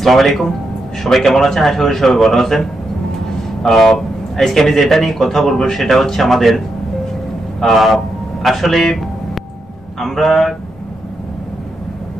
আসসালামু আলাইকুম। সবাই কেমন আছেন? আশা করি সবাই ভালো আছেন। আজকে আমি যেটা নিয়ে কথা বলব সেটা হচ্ছে আমাদের আসলে আমরা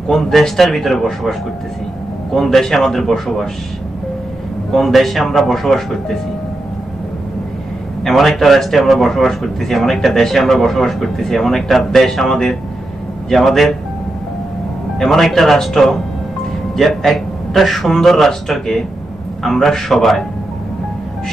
কোন দেশটার ভিতরে বসবাস করতেছি? কোন দেশে আমাদের বসবাস? কোন দেশে আমরা বসবাস করতেছি? এমন একটা রাষ্ট্রে আমরা বসবাস করতেছি, এমন একটা দেশে আমরা বসবাস করতেছি, এমন একটা দেশ আমাদের, যে আমাদের এমন একটা রাষ্ট্র যে একটা সুন্দর রাষ্ট্রকে আমরা সবাই,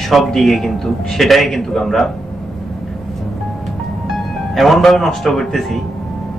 সব দিকে কিন্তু, সেটাই কিন্তু আমরা এমন ভাবে নষ্ট করতেছি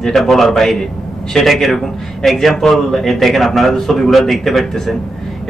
যেটা বলার বাইরে। সেটা কীরকম? এক্সাম্পল দেখেন আপনারা যে ছবিগুলো দেখতে পারতেছেন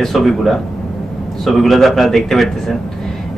এই ছবিগুলা ছবিগুলোতে আপনারা দেখতে পারতেছেন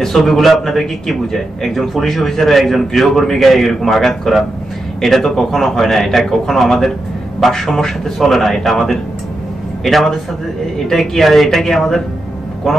এই ছবিগুলো আপনাদেরকে কি বোঝায়? একজন পুলিশ অফিসার ও একজন গৃহকর্মীকে এরকম আঘাত করা, এটা তো কখনো হয় না, এটা কখনো আমাদের ভারসাম্যর সাথে চলে না, এটা আমাদের এটা আমাদের সাথে, এটা কি এটা কি আমাদের কোন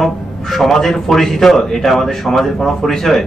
সমাজের পরিচিত? এটা আমাদের সমাজের কোন পরিচয়?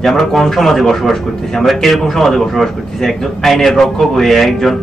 যে আমরা কোন সমাজে বসবাস করতেছি? আমরা কীরকম সমাজে বসবাস করতেছি? একজন আইনের রক্ষক হয়ে, একজন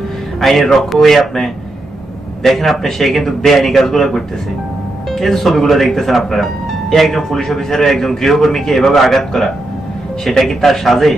আইনের রক্ষক হয়ে আপনি, দেখেন আপনি, সে কিন্তু বেআইনি কাজগুলো করতেছে। এই যে ছবিগুলো দেখতেছেন আপনারা। একজন পুলিশ অফিসার একজন গৃহকর্মীকে এভাবে আঘাত করা, সেটা কি তার সাজে?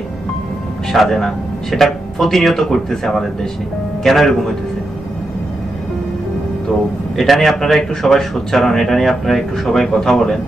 সাজে না। সেটা প্রতিনিয়ত করতেছে আমাদের দেশে। কেন এরকম হইতেছে? তো এটা নিয়ে আপনারা একটু সবাই সোচ্চার এটা নিয়ে আপনারা একটু সবাই কথা বলেন।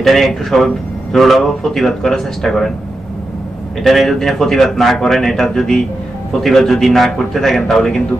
এটা নিয়ে একটু সবাই জোরালো প্রতিবাদ করার চেষ্টা করেন। এটা নিয়ে যদি প্রতিবাদ না করেন, এটা যদি প্রতিবাদ যদি না করতে থাকেন, তাহলে কিন্তু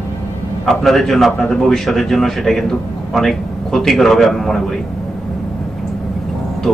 আপনাদের জন্য, আপনাদের ভবিষ্যতের জন্য সেটা কিন্তু অনেক ক্ষতিকর হবে আমি মনে করি। তো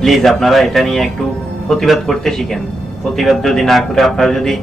প্লিজ আপনারা এটা নিয়ে একটু প্রতিবাদ করতে শিখেন। প্রতিবাদ যদি না করে আপনারা যদি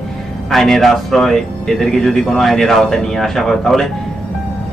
আইনের আশ্রয়, এদেরকে যদি কোনো আইনের আওতায় নিয়ে আসা হয়, তাহলে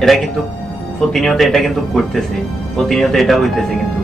এরা কিন্তু প্রতিনিয়ত এটা কিন্তু করতেছে প্রতিনিয়ত এটা হইতেছে কিন্তু।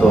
তো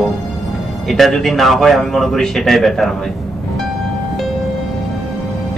এটা যদি না হয়, আমি মনে করি সেটাই বেটার হয়।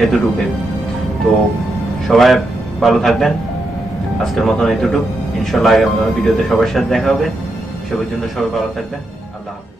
এতটুকু তো সবাই ভালো থাকবেন। আজকের মতন এতটুকু। ইনশাল্লাহ আগামী ভিডিওতে সবার সাথে দেখা হবে। সে পর্যন্ত সবাই ভালো থাকবেন। আল্লাহ হাফিজ।